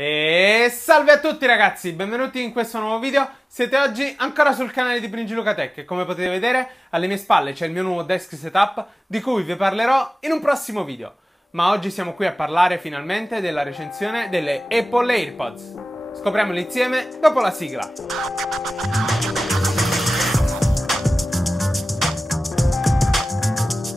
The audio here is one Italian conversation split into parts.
E salve a tutti ragazzi, benvenuti in questo nuovo video. Siete oggi ancora sul canale di Pringiluca Tech e come potete vedere alle mie spalle c'è il mio nuovo desk setup di cui vi parlerò in un prossimo video. Ma oggi siamo qui a parlare finalmente della recensione delle Apple AirPods. Scopriamolo insieme dopo la sigla.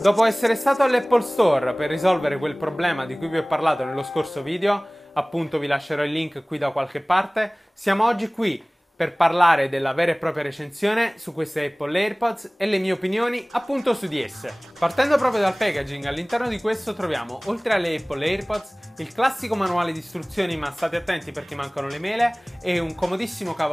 Dopo essere stato all'Apple Store per risolvere quel problema di cui vi ho parlato nello scorso video, appunto vi lascerò il link qui da qualche parte, siamo oggi qui per parlare della vera e propria recensione su queste Apple AirPods e le mie opinioni appunto su di esse. Partendo proprio dal packaging, all'interno di questo troviamo, oltre alle Apple AirPods, il classico manuale di istruzioni ma state attenti perché mancano le mele e un comodissimo cavo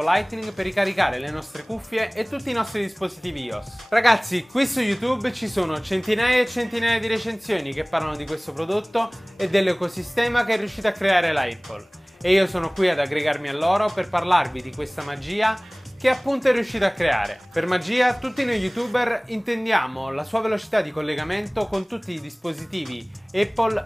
Lightning per ricaricare le nostre cuffie e tutti i nostri dispositivi iOS. Ragazzi, qui su YouTube ci sono centinaia e centinaia di recensioni che parlano di questo prodotto e dell'ecosistema che è riuscita a creare la Apple e io sono qui ad aggregarmi a loro per parlarvi di questa magia che appunto è riuscita a creare. Per magia tutti noi youtuber intendiamo la sua velocità di collegamento con tutti i dispositivi Apple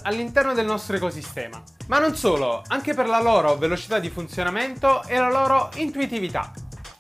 all'interno del nostro ecosistema. Ma non solo, anche per la loro velocità di funzionamento e la loro intuitività.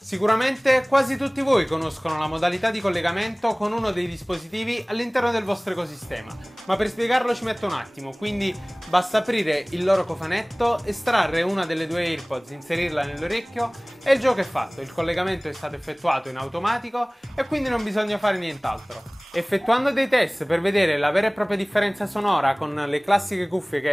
Sicuramente quasi tutti voi conoscono la modalità di collegamento con uno dei dispositivi all'interno del vostro ecosistema, ma per spiegarlo ci metto un attimo, quindi basta aprire il loro cofanetto, estrarre una delle due AirPods, inserirla nell'orecchio e il gioco è fatto, il collegamento è stato effettuato in automatico e quindi non bisogna fare nient'altro. Effettuando dei test per vedere la vera e propria differenza sonora con le classiche cuffie che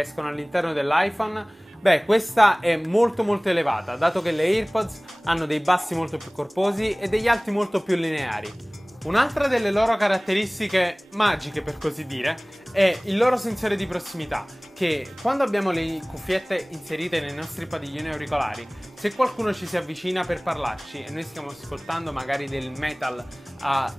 escono all'interno dell'iPhone, Beh, questa è molto molto elevata, dato che le AirPods hanno dei bassi molto più corposi e degli alti molto più lineari. Un'altra delle loro caratteristiche magiche, per così dire, è il loro sensore di prossimità, che quando abbiamo le cuffiette inserite nei nostri padiglioni auricolari, se qualcuno ci si avvicina per parlarci e noi stiamo ascoltando magari del metal a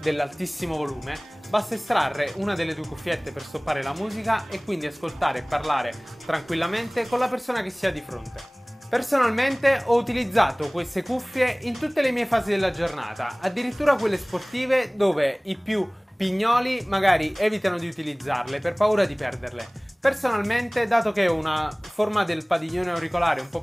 dell'altissimo volume, basta estrarre una delle due cuffiette per stoppare la musica e quindi ascoltare e parlare tranquillamente con la persona che si ha di fronte. Personalmente ho utilizzato queste cuffie in tutte le mie fasi della giornata, addirittura quelle sportive dove i più pignoli magari evitano di utilizzarle per paura di perderle. Personalmente, dato che ho una forma del padiglione auricolare un po'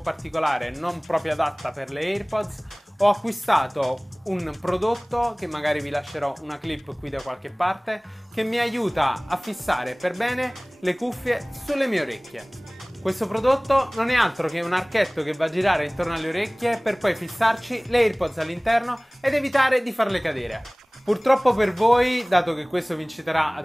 particolare, non proprio adatta per le AirPods, ho acquistato un prodotto che magari vi lascerò una clip qui da qualche parte che mi aiuta a fissare per bene le cuffie sulle mie orecchie. Questo prodotto non è altro che un archetto che va a girare intorno alle orecchie per poi fissarci le AirPods all'interno ed evitare di farle cadere. Purtroppo per voi, dato che questo vi inciterà ad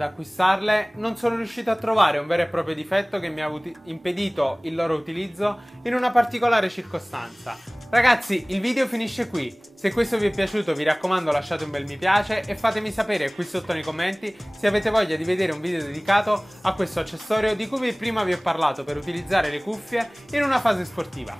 acquistarle, non sono riuscito a trovare un vero e proprio difetto che mi ha impedito il loro utilizzo in una particolare circostanza. Ragazzi, il video finisce qui. Se questo vi è piaciuto vi raccomando lasciate un bel mi piace e fatemi sapere qui sotto nei commenti se avete voglia di vedere un video dedicato a questo accessorio di cui prima vi ho parlato per utilizzare le cuffie in una fase sportiva.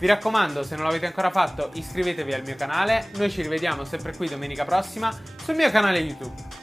Vi raccomando, se non l'avete ancora fatto, iscrivetevi al mio canale. Noi ci rivediamo sempre qui domenica prossima sul mio canale YouTube.